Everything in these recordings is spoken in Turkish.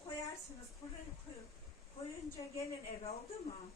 gidersiniz. Fırın koy- koyunca gelin eve oldu mu?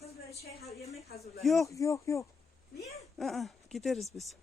Kız böyle şey yemek hazırlayın. Yok yok yok. Niye? Aa, gideriz biz.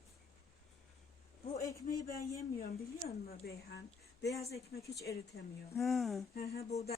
Bu ekmeği ben yemiyorum biliyor musun Beyhan? Beyaz ekmek hiç eritemiyorum. Ha. Hı hı buğday.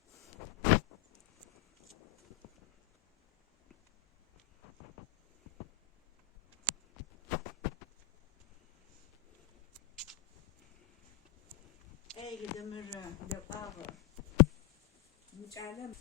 Mücadele.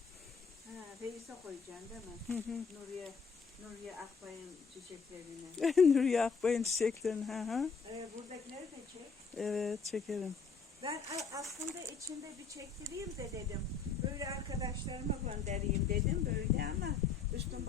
Ha, reise koyacaksın değil mi? Hı hı. Nuriye, Nuriye Akbay'ın çiçeklerini. Nuriye Akbay'ın çiçeklerini. Hı hı. Ee, buradakileri de çek. Evet çekelim. Ben aslında içinde bir çektireyim de dedim. Böyle arkadaşlarıma göndereyim dedim böyle ama üstüm.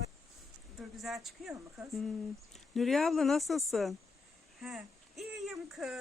Dur güzel çıkıyor mu kız? Hmm. Nuriye abla nasılsın? He.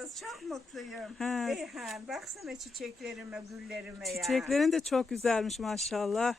Kız, çok mutluyum. He. Beyhan, baksana çiçeklerime, güllerime ya. Çiçeklerin de çok güzelmiş maşallah.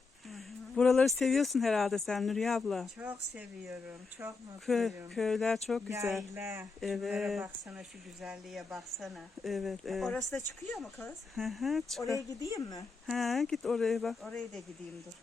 Buraları seviyorsun herhalde sen Nuriye abla. Çok seviyorum, çok Köy, mutluyum. köyler çok güzel. Yayla. Evet. Şunlara baksana, şu güzelliğe baksana. Evet evet. Orası da çıkıyor mu kız? Hı hı, çıkar. Oraya gideyim mi? Ha, git oraya bak. Oraya da gideyim dur.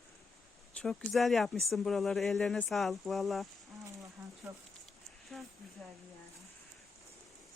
Çok güzel yapmışsın buraları. Ellerine sağlık valla. Allah'ım çok çok güzel yani.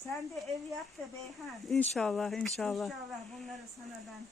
Sen de ev yap da Beyhan. İnşallah inşallah. İnşallah bunları sana ben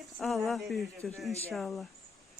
hepsinden Allah büyüktür böyle. inşallah.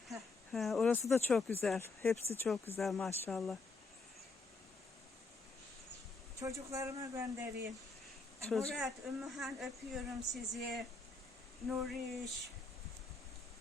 Heh. Ha, orası da çok güzel. Hepsi çok güzel maşallah. Çocuklarıma göndereyim. Çocuk- Murat, Ümmühan öpüyorum sizi. Nuriş,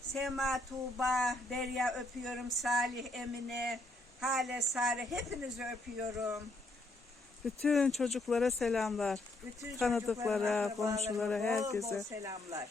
Sema, Tuğba, Derya öpüyorum. Salih, Emine, Hale, Sare hepinizi öpüyorum. Bütün çocuklara selamlar. Bütün Tanıdıklara, komşulara, herkese. Bol selamlar.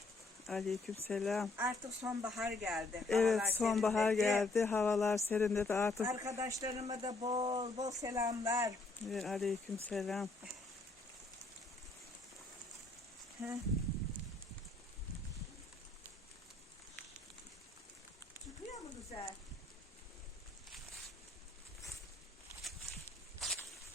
Aleyküm selam. Artık sonbahar geldi. Evet Havalar sonbahar serinledi. geldi. Havalar serindedi artık. Arkadaşlarıma da bol bol selamlar. Evet, aleyküm selam. Heh. Çıkıyor mu güzel?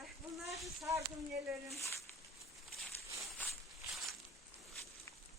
Ay, sardunyelerim.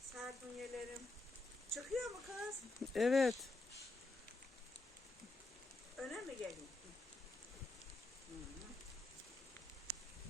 Sardunyelerim. Çıkıyor mu kız? Evet. Öne mi gelin?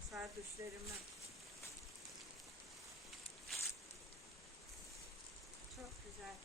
Sarduşlarımı. Çok güzel.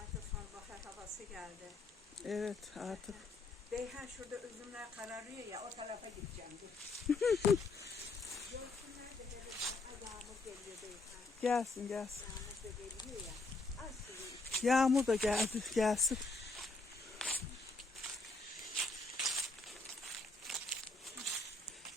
Artık sonbahar havası geldi. Evet artık. Beyhan şurada üzümler kararıyor ya o tarafa gideceğim. Görsünler de geliyor Beyhan. Gelsin gelsin. Yağmur da geliyor ya. Az suyu Yağmur da geldi gelsin.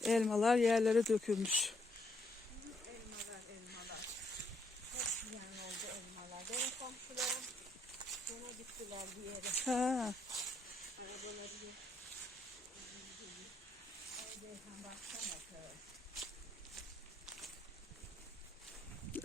Elmalar yerlere dökülmüş. Elmalar, elmalar. Hep ziyan oldu elmalar. Benim komşularım gene gittiler bir yere. Ha, Yok.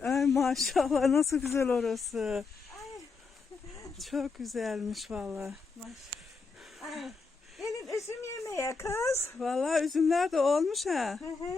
Ay maşallah nasıl güzel orası. Ay, Çok güzelmiş valla. gelin üzüm yemeye kız. Valla üzümler de olmuş ha. Hı hı.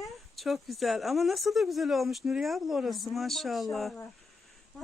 Çok güzel. Ama nasıl da güzel olmuş Nuriye abla orası maşallah. Maşallah.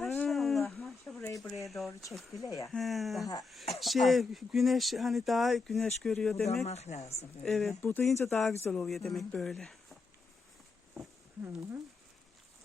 Maşallah. Maşallah burayı buraya doğru çektiler ya. He. Daha Şey güneş hani daha güneş görüyor demek. budamak lazım. böyle. Evet budayınca daha güzel oluyor demek böyle. Hı hı.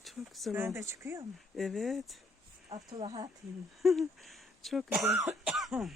Çok güzel Ben oldu. de çıkıyor mu? Evet. Abdullah atayım. Çok güzel.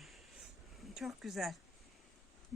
Çok güzel.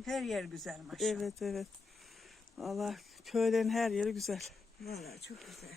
Her yer güzel maşallah. evet evet. Allah köylerin her yeri güzel. Vallahi çok güzel.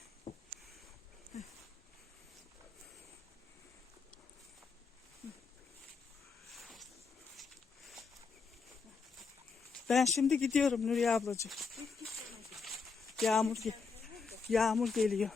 Ben şimdi gidiyorum Nuriye ablacığım. Yağmur yağmur geliyor.